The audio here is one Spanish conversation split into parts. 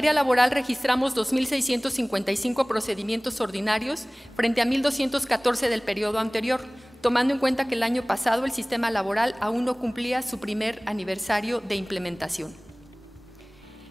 Materia laboral registramos 2.655 procedimientos ordinarios frente a 1.214 del periodo anterior, tomando en cuenta que el año pasado el sistema laboral aún no cumplía su primer aniversario de implementación.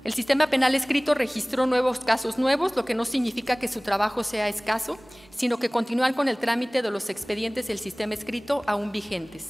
El sistema penal escrito registró nuevos casos nuevos, lo que no significa que su trabajo sea escaso, sino que continúan con el trámite de los expedientes del sistema escrito aún vigentes.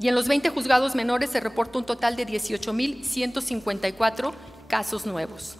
Y en los 20 juzgados menores se reporta un total de 18.154 casos nuevos.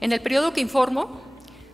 En el periodo que informo,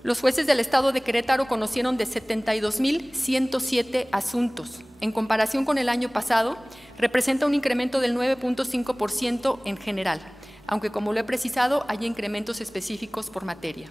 los jueces del Estado de Querétaro conocieron de 72.107 asuntos. En comparación con el año pasado, representa un incremento del 9.5% en general, aunque como lo he precisado, hay incrementos específicos por materia.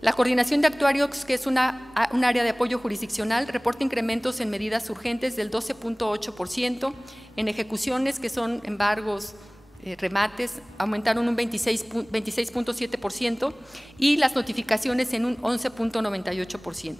La coordinación de actuarios, que es una, un área de apoyo jurisdiccional, reporta incrementos en medidas urgentes del 12.8%, en ejecuciones, que son embargos, eh, remates aumentaron un 26.7% y las notificaciones en un 11.98%.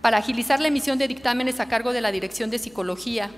Para agilizar la emisión de dictámenes a cargo de la Dirección de Psicología,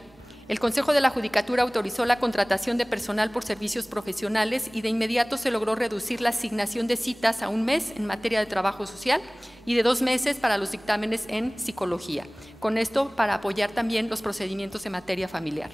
el Consejo de la Judicatura autorizó la contratación de personal por servicios profesionales y de inmediato se logró reducir la asignación de citas a un mes en materia de trabajo social y de dos meses para los dictámenes en psicología. Con esto, para apoyar también los procedimientos en materia familiar.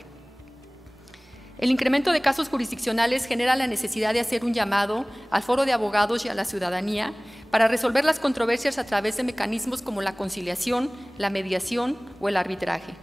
El incremento de casos jurisdiccionales genera la necesidad de hacer un llamado al foro de abogados y a la ciudadanía para resolver las controversias a través de mecanismos como la conciliación, la mediación o el arbitraje.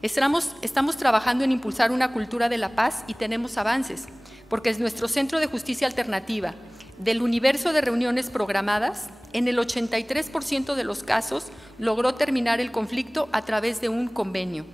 Estamos, trabajando en impulsar una cultura de la paz y tenemos avances, porque es nuestro centro de justicia alternativa. Del universo de reuniones programadas, en el 83% de los casos logró terminar el conflicto a través de un convenio.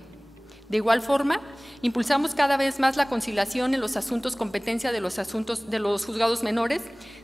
De igual forma, impulsamos cada vez más la conciliación en los asuntos competencia de los asuntos de los juzgados menores,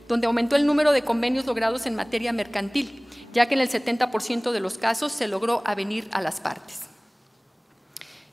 donde aumentó el número de convenios logrados en materia mercantil, ya que en el 70% de los casos se logró avenir a las partes.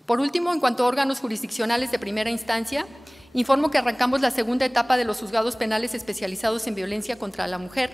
Por último, en cuanto a órganos jurisdiccionales de primera instancia, informo que arrancamos la segunda etapa de los juzgados penales especializados en violencia contra la mujer,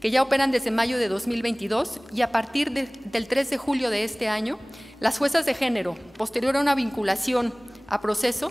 que ya operan desde mayo de 2022 y a partir del 3 de julio de este año, las juezas de género, posterior a una vinculación a proceso,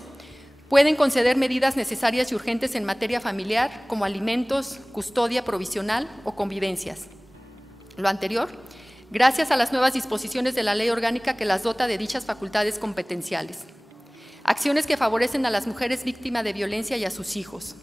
pueden conceder medidas necesarias y urgentes en materia familiar, como alimentos, custodia provisional o convivencias. Lo anterior, gracias a las nuevas disposiciones de la ley orgánica que las dota de dichas facultades competenciales. Acciones que favorecen a las mujeres víctimas de violencia y a sus hijos,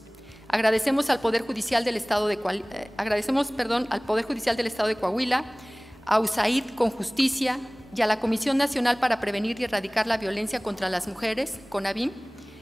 Agradecemos al Poder Judicial del Estado de eh, al Poder Judicial del Estado de Coahuila, a USAID con Justicia y a la Comisión Nacional para Prevenir y Erradicar la Violencia contra las Mujeres, CONAVIM,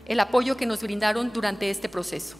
el apoyo que nos brindaron durante este proceso.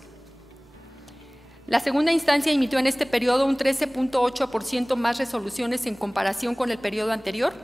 La segunda instancia emitió en este periodo un 13.8% más resoluciones en comparación con el periodo anterior,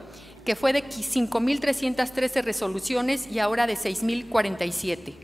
que fue de 5.313 resoluciones y ahora de 6.047,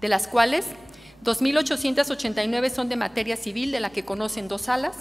de las cuales 2.889 son de materia civil, de la que conocen dos salas,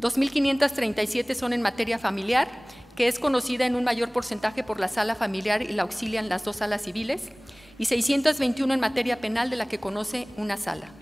2.537 son en materia familiar, que es conocida en un mayor porcentaje por la sala familiar y la auxilian las dos salas civiles, y 621 en materia penal, de la que conoce una sala.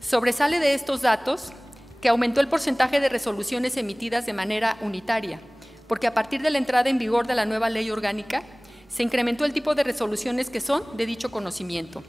Sobresale de estos datos que aumentó el porcentaje de resoluciones emitidas de manera unitaria, porque a partir de la entrada en vigor de la nueva ley orgánica, se incrementó el tipo de resoluciones que son de dicho conocimiento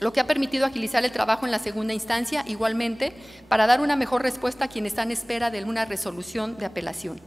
lo que ha permitido agilizar el trabajo en la segunda instancia, igualmente, para dar una mejor respuesta a quienes están en espera de una resolución de apelación.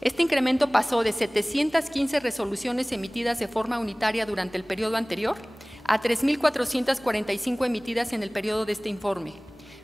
Este incremento pasó de 715 resoluciones emitidas de forma unitaria durante el periodo anterior a 3.445 emitidas en el periodo de este informe,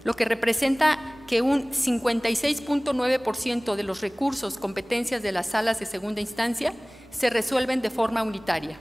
lo que representa que un 56.9% de los recursos, competencias de las salas de segunda instancia se resuelven de forma unitaria.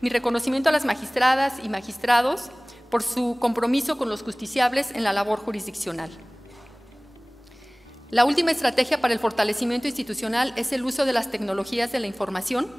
Mi reconocimiento a las magistradas y magistrados por su compromiso con los justiciables en la labor jurisdiccional. La última estrategia para el fortalecimiento institucional es el uso de las tecnologías de la información,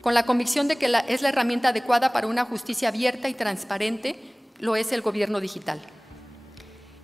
con la convicción de que es la herramienta adecuada para una justicia abierta y transparente, lo es el gobierno digital.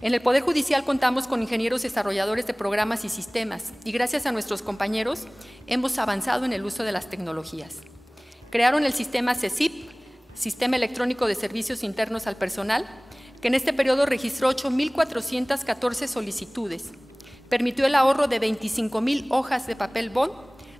En el Poder Judicial contamos con ingenieros desarrolladores de programas y sistemas y gracias a nuestros compañeros hemos avanzado en el uso de las tecnologías. Crearon el sistema CECIP, Sistema Electrónico de Servicios Internos al Personal, que en este periodo registró 8.414 solicitudes. Permitió el ahorro de 25.000 hojas de papel bond,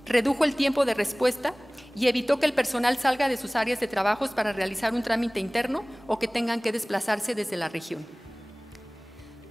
redujo el tiempo de respuesta y evitó que el personal salga de sus áreas de trabajos para realizar un trámite interno o que tengan que desplazarse desde la región.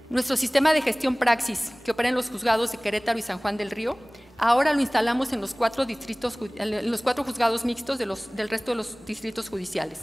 Nuestro sistema de gestión Praxis, que opera en los juzgados de Querétaro y San Juan del Río, ahora lo instalamos en los cuatro, distritos, en los cuatro juzgados mixtos del resto de los distritos judiciales.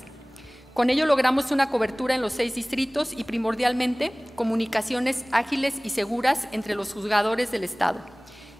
Con ello logramos una cobertura en los seis distritos y primordialmente comunicaciones ágiles y seguras entre los juzgadores del Estado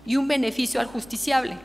y un beneficio al justiciable,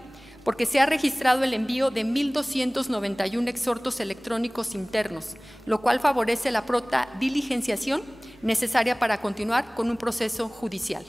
porque se ha registrado el envío de 1.291 exhortos electrónicos internos, lo cual favorece la prota diligenciación necesaria para continuar con un proceso judicial.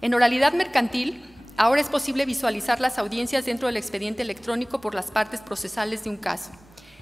En oralidad mercantil, ahora es posible visualizar las audiencias dentro del expediente electrónico por las partes procesales de un caso.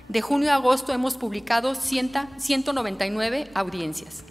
De junio a agosto hemos publicado 199 audiencias.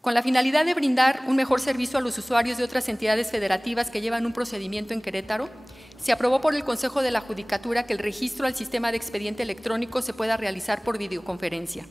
Con la finalidad de brindar un mejor servicio a los usuarios de otras entidades federativas que llevan un procedimiento en Querétaro, se aprobó por el Consejo de la Judicatura que el registro al sistema de expediente electrónico se pueda realizar por videoconferencia.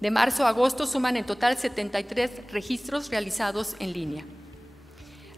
De marzo a agosto suman en total 73 registros realizados en línea.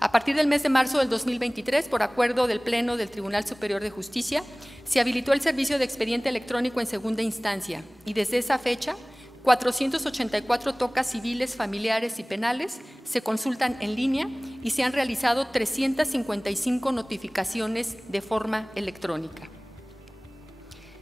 A partir del mes de marzo del 2023, por acuerdo del Pleno del Tribunal Superior de Justicia, se habilitó el servicio de expediente electrónico en segunda instancia y desde esa fecha 484 tocas civiles, familiares y penales se consultan en línea y se han realizado 355 notificaciones de forma electrónica.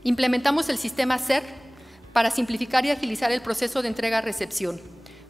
Implementamos el sistema SER para simplificar y agilizar el proceso de entrega-recepción.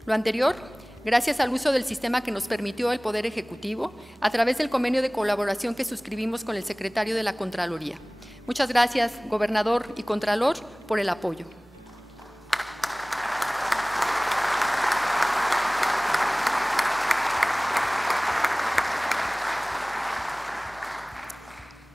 Lo anterior, gracias al uso del sistema que nos permitió el Poder Ejecutivo a través del convenio de colaboración que suscribimos con el secretario de la Contraloría. Muchas gracias, gobernador y contralor, por el apoyo.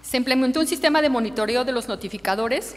Se implementó un sistema de monitoreo de los notificadores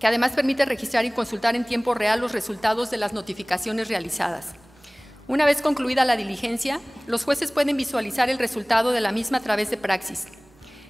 que además permite registrar y consultar en tiempo real los resultados de las notificaciones realizadas. Una vez concluida la diligencia, los jueces pueden visualizar el resultado de la misma a través de Praxis.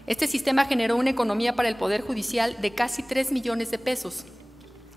Este sistema generó una economía para el Poder Judicial de casi 3 millones de pesos,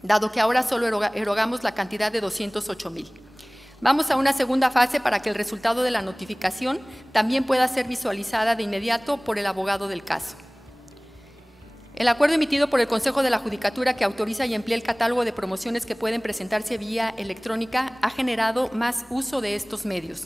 dado que ahora solo erogamos la cantidad de 208 mil. Vamos a una segunda fase para que el resultado de la notificación también pueda ser visualizada de inmediato por el abogado del caso. El acuerdo emitido por el Consejo de la Judicatura que autoriza y emplea el catálogo de promociones que pueden presentarse vía electrónica ha generado más uso de estos medios,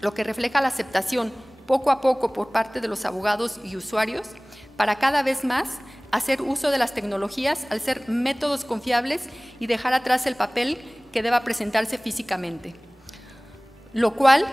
lo que refleja la aceptación poco a poco por parte de los abogados y usuarios para cada vez más hacer uso de las tecnologías al ser métodos confiables y dejar atrás el papel que deba presentarse físicamente, lo cual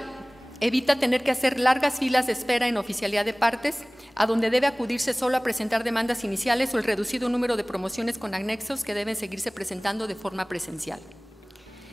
evita tener que hacer largas filas de espera en oficialidad de partes a donde debe acudirse solo a presentar demandas iniciales o el reducido número de promociones con anexos que deben seguirse presentando de forma presencial.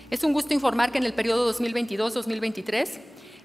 Es un gusto informar que en el periodo 2022-2023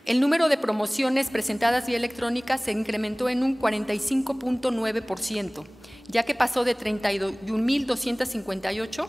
el número de promociones presentadas vía electrónica se incrementó en un 45.9%, ya que pasó de 31.258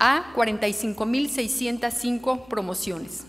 a 45.605 promociones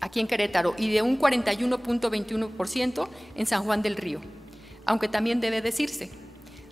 aquí en Querétaro y de un 41.21% en San Juan del Río aunque también debe decirse,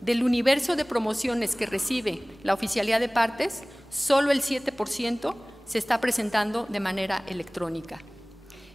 del universo de promociones que recibe la oficialidad de partes, solo el 7% se está presentando de manera electrónica.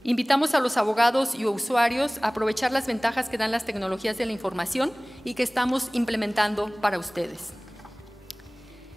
Invitamos a los abogados y usuarios a aprovechar las ventajas que dan las tecnologías de la información y que estamos implementando para ustedes.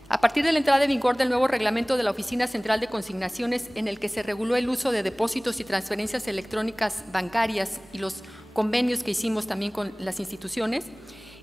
A partir de la entrada en vigor del nuevo reglamento de la Oficina Central de Consignaciones, en el que se reguló el uso de depósitos y transferencias electrónicas bancarias y los convenios que hicimos también con las instituciones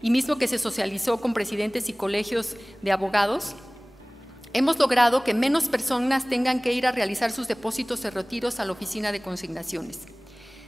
y mismo que se socializó con presidentes y colegios de abogados, hemos logrado que menos personas tengan que ir a realizar sus depósitos y retiros a la oficina de consignaciones.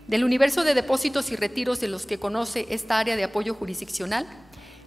Del universo de depósitos y retiros de los que conoce esta área de apoyo jurisdiccional,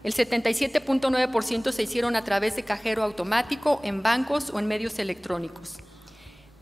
el 77.9% se hicieron a través de cajero automático, en bancos o en medios electrónicos.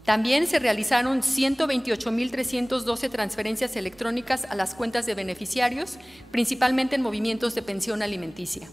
También se realizaron 128.312 transferencias electrónicas a las cuentas de beneficiarios, principalmente en movimientos de pensión alimenticia.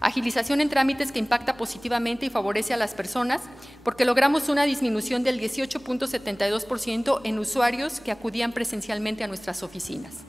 Agilización en trámites que impacta positivamente y favorece a las personas porque logramos una disminución del 18.72% en usuarios que acudían presencialmente a nuestras oficinas.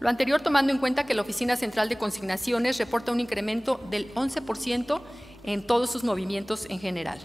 Lo anterior tomando en cuenta que la Oficina Central de Consignaciones reporta un incremento del 11% en todos sus movimientos en general.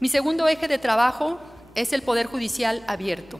Mi segundo eje de trabajo es el Poder Judicial abierto.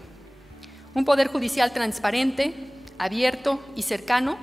Un poder judicial transparente, abierto y cercano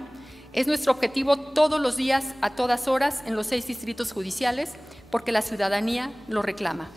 es nuestro objetivo todos los días, a todas horas, en los seis distritos judiciales, porque la ciudadanía lo reclama.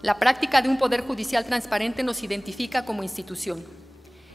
La práctica de un poder judicial transparente nos identifica como institución.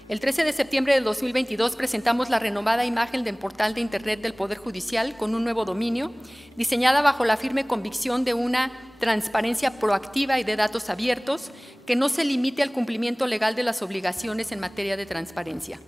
El 13 de septiembre del 2022 presentamos la renovada imagen del portal de Internet del Poder Judicial con un nuevo dominio, diseñada bajo la firme convicción de una transparencia proactiva y de datos abiertos que no se limite al cumplimiento legal de las obligaciones en materia de transparencia.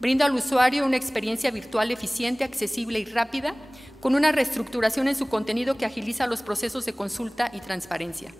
Brinda al usuario una experiencia virtual eficiente, accesible y rápida, con una reestructuración en su contenido que agiliza los procesos de consulta y transparencia.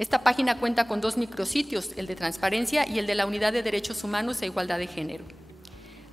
Esta página cuenta con dos micrositios, el de transparencia y el de la Unidad de Derechos Humanos e Igualdad de Género.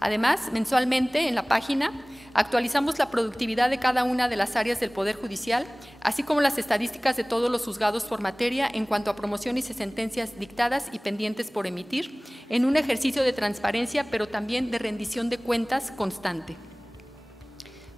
Además, mensualmente en la página actualizamos la productividad de cada una de las áreas del Poder Judicial, así como las estadísticas de todos los juzgados por materia en cuanto a promociones y sentencias dictadas y pendientes por emitir, en un ejercicio de transparencia, pero también de rendición de cuentas constante.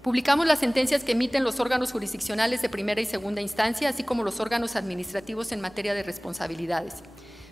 Publicamos las sentencias que emiten los órganos jurisdiccionales de primera y segunda instancia, así como los órganos administrativos en materia de responsabilidades,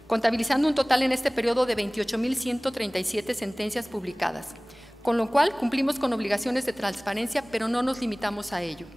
contabilizando un total en este periodo de 28.137 sentencias publicadas, con lo cual cumplimos con obligaciones de transparencia, pero no nos limitamos a ello.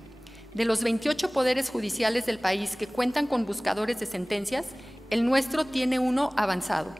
De los 28 poderes judiciales del país que cuentan con buscadores de sentencias, el nuestro tiene uno avanzado,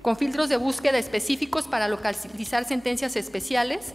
con filtros de búsqueda específicos para localizar sentencias especiales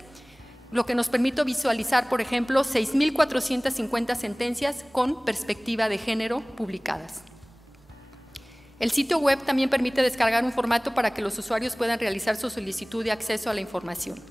lo que nos permite visualizar, por ejemplo, 6.450 sentencias con perspectiva de género publicadas. El sitio web también permite descargar un formato para que los usuarios puedan realizar su solicitud de acceso a la información.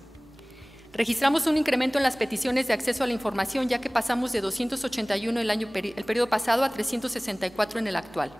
Registramos un incremento en las peticiones de acceso a la información, ya que pasamos de 281 el, año, el periodo pasado a 364 en el actual.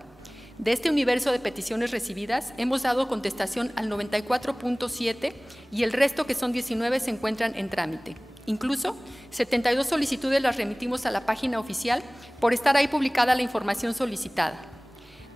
De este universo de peticiones recibidas, hemos dado contestación al 94.7 y el resto, que son 19, se encuentran en trámite. Incluso, 72 solicitudes las remitimos a la página oficial por estar ahí publicada la información solicitada.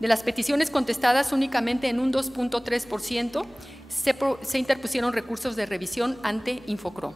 De las peticiones contestadas, únicamente en un 2.3% se, se interpusieron recursos de revisión ante Infocro.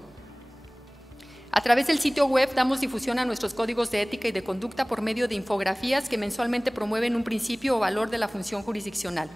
A través del sitio web damos difusión a nuestros códigos de ética y de conducta por medio de infografías que mensualmente promueven un principio o valor de la función jurisdiccional.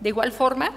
De igual forma,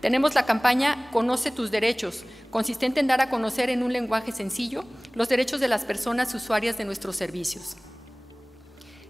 tenemos la campaña Conoce tus derechos, consistente en dar a conocer en un lenguaje sencillo los derechos de las personas usuarias de nuestros servicios.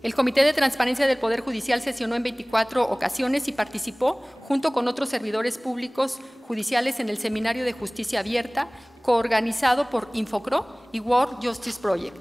El Comité de Transparencia del Poder Judicial sesionó en 24 ocasiones y participó, junto con otros servidores públicos judiciales, en el Seminario de Justicia Abierta, coorganizado por Infocro y World Justice Project.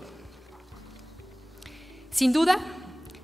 Sin duda,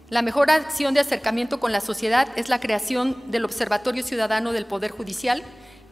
la mejor acción de acercamiento con la sociedad es la creación del Observatorio Ciudadano del Poder Judicial,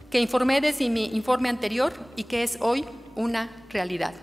que informé desde mi informe anterior y que es hoy una realidad.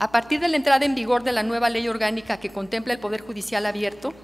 A partir de la entrada en vigor de la nueva ley orgánica que contempla el Poder Judicial abierto,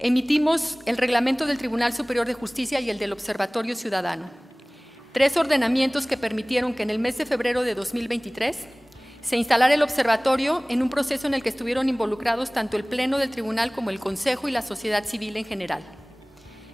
emitimos el reglamento del Tribunal Superior de Justicia y el del Observatorio Ciudadano. Tres ordenamientos que permitieron que en el mes de febrero de 2023 se instalara el observatorio en un proceso en el que estuvieron involucrados tanto el Pleno del Tribunal como el Consejo y la sociedad civil en general.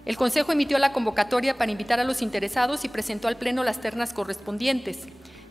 El Consejo emitió la convocatoria para invitar a los interesados y presentó al Pleno las ternas correspondientes,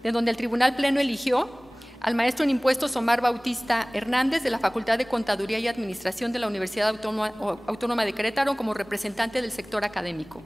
de donde el Tribunal Pleno eligió al maestro en impuestos Omar Bautista Hernández de la Facultad de Contaduría y Administración de la Universidad Autónoma, de Querétaro como representante del sector académico,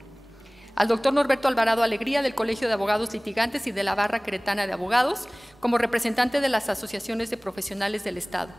al doctor Norberto Alvarado Alegría del Colegio de Abogados Litigantes y de la Barra Queretana de Abogados como representante de las asociaciones de profesionales del Estado,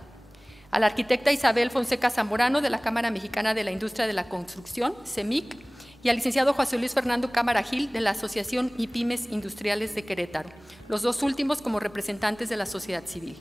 a la arquitecta Isabel Fonseca Zamorano de la Cámara Mexicana de la Industria de la Construcción, CEMIC, y al licenciado José Luis Fernando Cámara Gil de la Asociación MIPIMES Industriales de Querétaro, los dos últimos como representantes de la sociedad civil.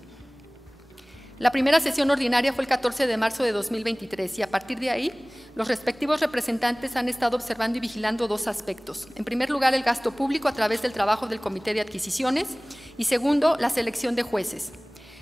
La primera sesión ordinaria fue el 14 de marzo de 2023 y a partir de ahí los respectivos representantes han estado observando y vigilando dos aspectos. En primer lugar, el gasto público a través del trabajo del Comité de Adquisiciones y segundo, la selección de jueces.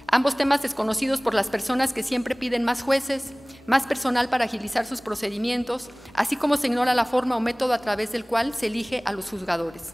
Ambos temas desconocidos por las personas que siempre piden más jueces, más personal para agilizar sus procedimientos, así como se ignora la forma o método a través del cual se elige a los juzgadores.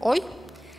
Hoy,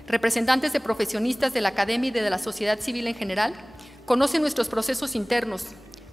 representantes de profesionistas de la academia y de la sociedad civil en general conocen nuestros procesos internos,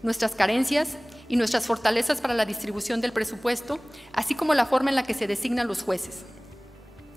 nuestras carencias y nuestras fortalezas para la distribución del presupuesto, así como la forma en la que se designan los jueces.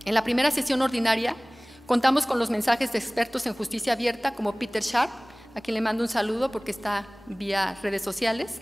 En la primera sesión ordinaria, contamos con los mensajes de expertos en justicia abierta como Peter Sharp, a quien le mando un saludo porque está vía redes sociales,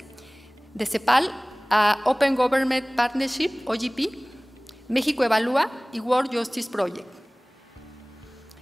de CEPAL a Open Government Partnership, OGP, México Evalúa y World Justice Project.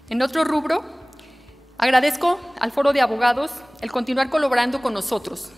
En otro rubro, agradezco al Foro de Abogados el continuar colaborando con nosotros.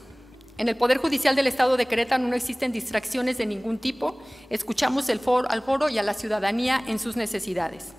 En el Poder Judicial del Estado de Querétaro no existen distracciones de ningún tipo, escuchamos al foro y a la ciudadanía en sus necesidades.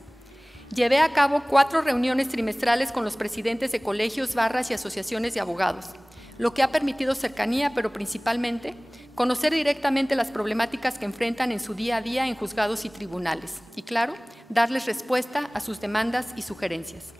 Llevé a cabo cuatro reuniones trimestrales con los presidentes de colegios, barras y asociaciones de abogados, lo que ha permitido cercanía, pero principalmente conocer directamente las problemáticas que enfrentan en su día a día en juzgados y tribunales y, claro, darles respuesta a sus demandas y sugerencias.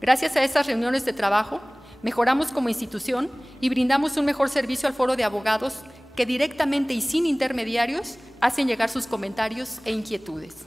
Gracias a estas reuniones de trabajo, mejoramos como institución y brindamos un mejor servicio al foro de abogados que directamente y sin intermediarios hacen llegar sus comentarios e inquietudes.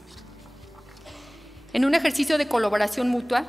En un ejercicio de colaboración mutua,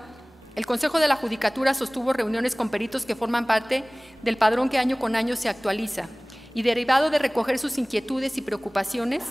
el Consejo de la Judicatura sostuvo reuniones con peritos que forman parte del padrón que año con año se actualiza y derivado de recoger sus inquietudes y preocupaciones,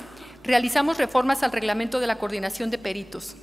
realizamos reformas al reglamento de la coordinación de peritos,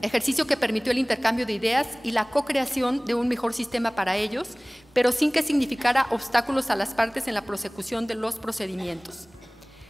ejercicio que permitió el intercambio de ideas y la co-creación de un mejor sistema para ellos, pero sin que significara obstáculos a las partes en la prosecución de los procedimientos.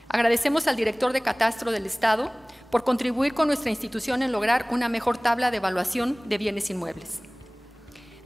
Agradecemos al director de Catastro del Estado por contribuir con nuestra institución en lograr una mejor tabla de evaluación de bienes inmuebles.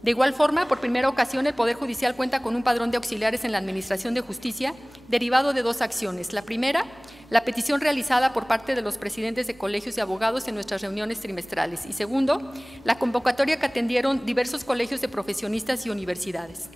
De igual forma, por primera ocasión, el Poder Judicial cuenta con un padrón de auxiliares en la Administración de Justicia derivado de dos acciones. La primera, la petición realizada por parte de los presidentes de colegios de abogados en nuestras reuniones trimestrales. Y segundo, la convocatoria que atendieron diversos colegios de profesionistas y universidades.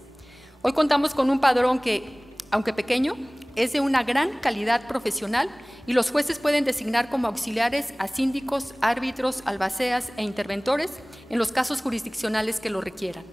Hoy contamos con un padrón que, aunque pequeño, es de una gran calidad profesional y los jueces pueden designar como auxiliares a síndicos, árbitros, albaceas e interventores en los casos jurisdiccionales que lo requieran.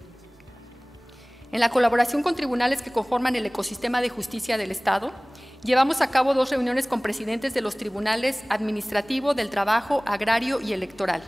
En la colaboración con tribunales que conforman el ecosistema de justicia del Estado, llevamos a cabo dos reuniones con presidentes de los tribunales administrativo, del trabajo, agrario y electoral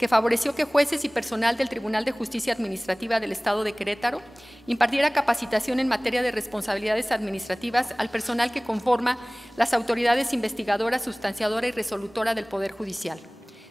que favoreció que jueces y personal del Tribunal de Justicia Administrativa del Estado de Querétaro impartiera capacitación en materia de responsabilidades administrativas al personal que conforma las autoridades investigadoras, sustanciadora y resolutora del Poder Judicial.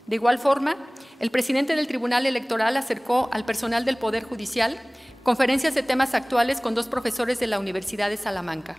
De igual forma, el presidente del Tribunal Electoral acercó al personal del Poder Judicial conferencias de temas actuales con dos profesores de la Universidad de Salamanca.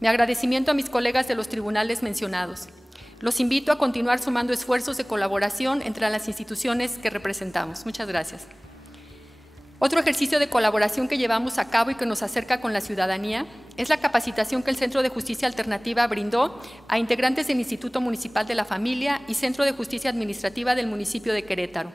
Mi agradecimiento a mis colegas de los tribunales mencionados. Los invito a continuar sumando esfuerzos de colaboración entre las instituciones que representamos. Muchas gracias. Otro ejercicio de colaboración que llevamos a cabo y que nos acerca con la ciudadanía es la capacitación que el Centro de Justicia Alternativa brindó a integrantes del Instituto Municipal de la Familia y Centro de Justicia Administrativa del municipio de Querétaro,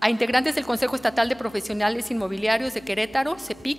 a integrantes del Consejo Estatal de Profesionales Inmobiliarios de Querétaro, CEPIC,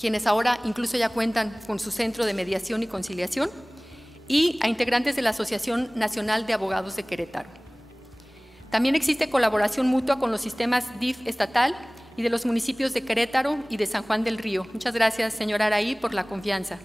quienes ahora incluso ya cuentan con su centro de mediación y conciliación, y a integrantes de la Asociación Nacional de Abogados de Querétaro. También existe colaboración mutua con los sistemas DIF estatal y de los municipios de Querétaro y de San Juan del Río. Muchas gracias, señora Araí, por la confianza.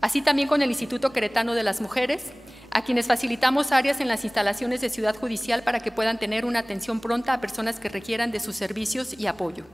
Así también con el Instituto Queretano de las Mujeres, a quienes facilitamos áreas en las instalaciones de Ciudad Judicial para que puedan tener una atención pronta a personas que requieran de sus servicios y apoyo.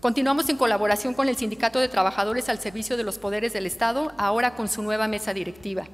Continuamos en colaboración con el Sindicato de Trabajadores al Servicio de los Poderes del Estado, ahora con su nueva mesa directiva,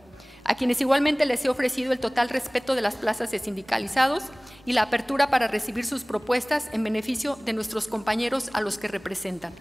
a quienes igualmente les he ofrecido el total respeto de las plazas de sindicalizados y la apertura para recibir sus propuestas en beneficio de nuestros compañeros a los que representan.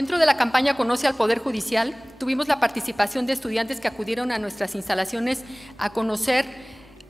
Dentro de la campaña Conoce al Poder Judicial, tuvimos la participación de estudiantes que acudieron a nuestras instalaciones a conocer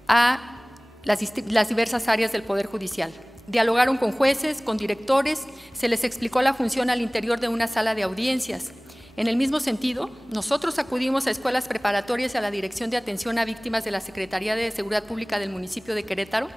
a las, diversas áreas del Poder Judicial. Dialogaron con jueces, con directores, se les explicó la función al interior de una sala de audiencias. En el mismo sentido, nosotros acudimos a escuelas preparatorias y a la Dirección de Atención a Víctimas de la Secretaría de Seguridad Pública del municipio de Querétaro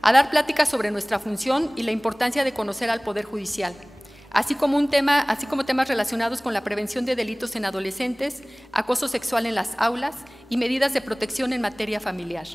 a dar pláticas sobre nuestra función y la importancia de conocer al Poder Judicial así como, un tema, así como temas relacionados con la prevención de delitos en adolescentes, acoso sexual en las aulas y medidas de protección en materia familiar.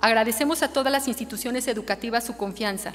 Agradecemos a todas las instituciones educativas su confianza.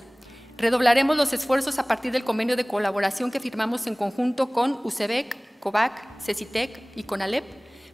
Redoblaremos los esfuerzos a partir del convenio de colaboración que firmamos en conjunto con UCEBEC, COVAC, CECITEC y CONALEP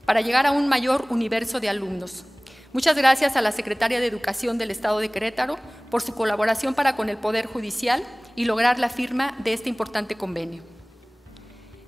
para llegar a un mayor universo de alumnos. Muchas gracias a la Secretaria de Educación del Estado de Querétaro por su colaboración para con el Poder Judicial y lograr la firma de este importante convenio.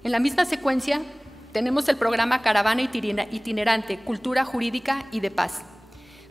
En la misma secuencia, tenemos el programa Caravana Itinerante, Cultura Jurídica y de Paz,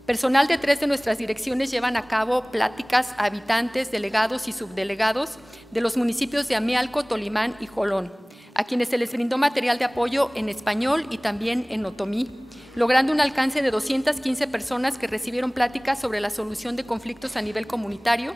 Personal de tres de nuestras direcciones llevan a cabo pláticas a habitantes, delegados y subdelegados de los municipios de Amialco, Tolimán y Jolón, a quienes se les brindó material de apoyo en español y también en otomí, logrando un alcance de 215 personas que recibieron pláticas sobre la solución de conflictos a nivel comunitario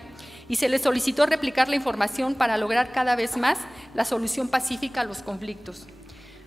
y se les solicitó replicar la información para lograr cada vez más la solución pacífica a los conflictos.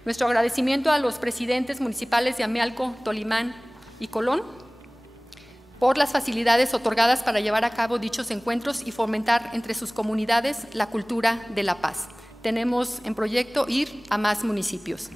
Nuestro agradecimiento a los presidentes municipales de Amialco, Tolimán y Colón por las facilidades otorgadas para llevar a cabo dichos encuentros y fomentar entre sus comunidades la cultura de la paz. Tenemos en proyecto ir a más municipios.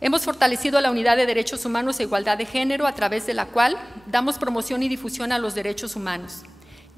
Hemos fortalecido la unidad de derechos humanos e igualdad de género a través de la cual damos promoción y difusión a los derechos humanos.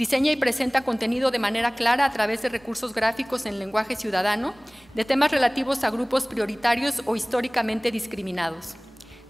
Diseña y presenta contenido de manera clara a través de recursos gráficos en lenguaje ciudadano de temas relativos a grupos prioritarios o históricamente discriminados.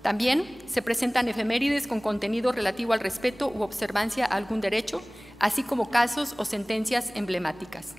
También se presentan efemérides con contenido relativo al respeto u observancia a algún derecho, así como casos o sentencias emblemáticas.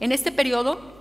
En este periodo,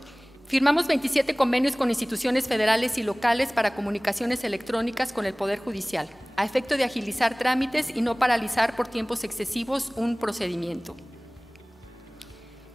firmamos 27 convenios con instituciones federales y locales para comunicaciones electrónicas con el Poder Judicial, a efecto de agilizar trámites y no paralizar por tiempos excesivos un procedimiento.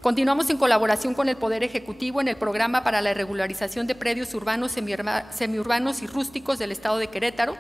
Continuamos en colaboración con el Poder Ejecutivo en el programa para la regularización de predios urbanos, semiurbanos y rústicos del Estado de Querétaro,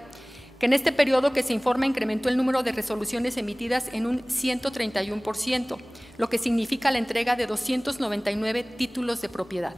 que en este periodo que se informa incrementó el número de resoluciones emitidas en un 131%, lo que significa la entrega de 299 títulos de propiedad.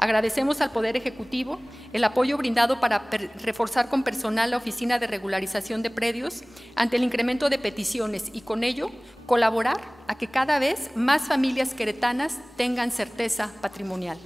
Agradecemos al Poder Ejecutivo el apoyo brindado para reforzar con personal la Oficina de Regularización de Predios ante el incremento de peticiones y con ello colaborar a que cada vez más familias queretanas tengan certeza patrimonial.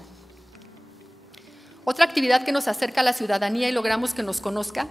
Otra actividad que nos acerca a la ciudadanía y logramos que nos conozca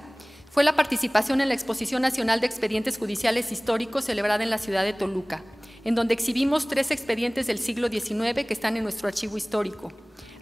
fue la participación en la Exposición Nacional de Expedientes Judiciales Históricos celebrada en la ciudad de Toluca, en donde exhibimos tres expedientes del siglo XIX que están en nuestro archivo histórico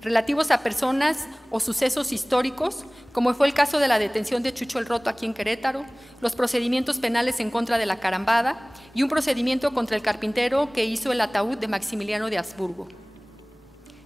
relativos a personas o sucesos históricos, como fue el caso de la detención de Chucho el Roto aquí en Querétaro, los procedimientos penales en contra de la Carambada y un procedimiento contra el carpintero que hizo el ataúd de Maximiliano de Habsburgo.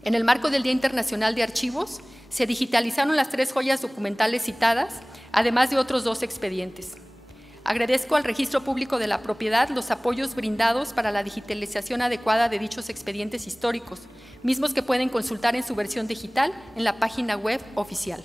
En el marco del Día Internacional de Archivos, se digitalizaron las tres joyas documentales citadas, además de otros dos expedientes. Agradezco al Registro Público de la Propiedad los apoyos brindados para la digitalización adecuada de dichos expedientes históricos, mismos que pueden consultar en su versión digital en la página web oficial.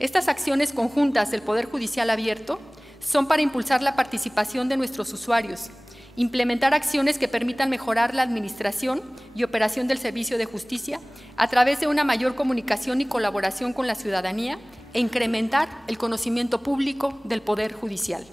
Estas acciones conjuntas del Poder Judicial Abierto son para impulsar la participación de nuestros usuarios, implementar acciones que permitan mejorar la administración y operación del servicio de justicia a través de una mayor comunicación y colaboración con la ciudadanía e incrementar el conocimiento público del Poder Judicial.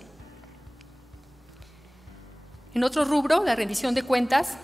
En otro rubro, la rendición de cuentas,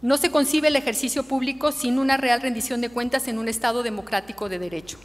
no se concibe el ejercicio público sin una real rendición de cuentas en un Estado democrático de derecho.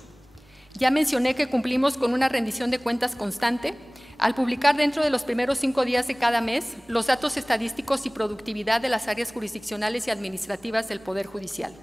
Ya mencioné que cumplimos con una rendición de cuentas constante al publicar dentro de los primeros cinco días de cada mes los datos estadísticos y productividad de las áreas jurisdiccionales y administrativas del Poder Judicial.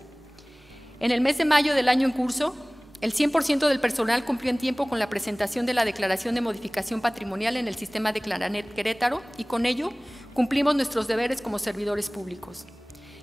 En el mes de mayo del año en curso, el 100% del personal cumplió en tiempo con la presentación de la declaración de modificación patrimonial en el sistema de Claranet Querétaro y con ello cumplimos nuestros deberes como servidores públicos.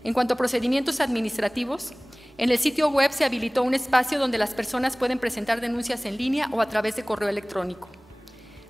En cuanto a procedimientos administrativos, en el sitio web se habilitó un espacio donde las personas pueden presentar denuncias en línea o a través de correo electrónico.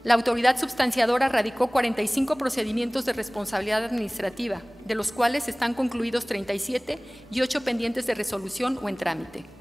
La autoridad substanciadora radicó 45 procedimientos de responsabilidad administrativa, de los cuales están concluidos 37 y 8 pendientes de resolución o en trámite.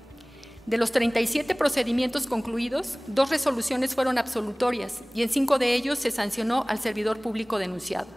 De los 37 procedimientos concluidos, dos resoluciones fueron absolutorias y en cinco de ellos se sancionó al servidor público denunciado.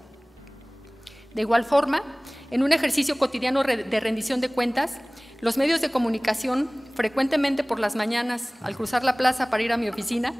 De igual forma, en un ejercicio cotidiano de rendición de cuentas, los medios de comunicación, frecuentemente por las mañanas, al cruzar la plaza para ir a mi oficina,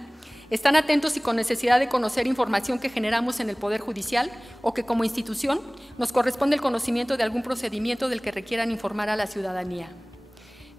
están atentos y con necesidad de conocer información que generamos en el Poder Judicial o que como institución nos corresponde el conocimiento de algún procedimiento del que requieran informar a la ciudadanía.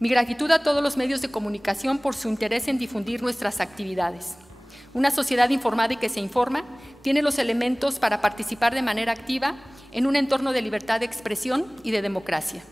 Mi gratitud a todos los medios de comunicación por su interés en difundir nuestras actividades. Una sociedad informada y que se informa tiene los elementos para participar de manera activa en un entorno de libertad de expresión y de democracia.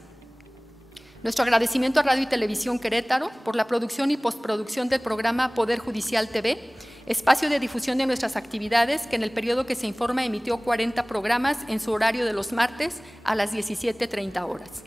Nuestro agradecimiento a Radio y Televisión Querétaro por la producción y postproducción del programa Poder Judicial TV, espacio de difusión de nuestras actividades que en el periodo que se informa emitió 40 programas en su horario de los martes a las 17.30 horas.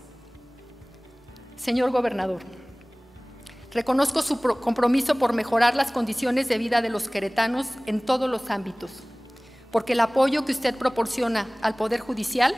Señor Gobernador, reconozco su compromiso por mejorar las condiciones de vida de los queretanos en todos los ámbitos. porque el apoyo que usted proporciona al Poder Judicial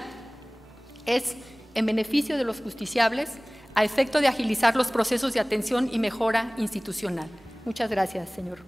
es en beneficio de los justiciables a efecto de agilizar los procesos de atención y mejora institucional. Muchas gracias, señor.